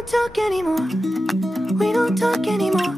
don't talk anymore. We don't talk anymore.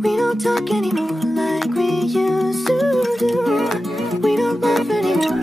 We don't talk anymore like we used to do. We don't love anymore.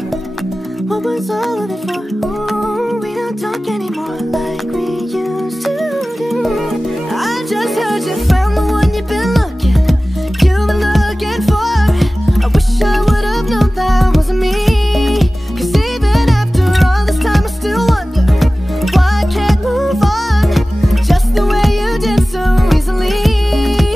What was all of it for? Ooh, we don't talk anymore like we used to do. I just heard you.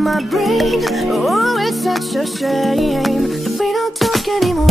my brain. Oh, it's such a shame we don't talk anymore.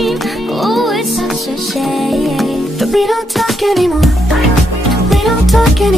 Oh, it's such a shame That we don't talk anymore. We don't talk anymore.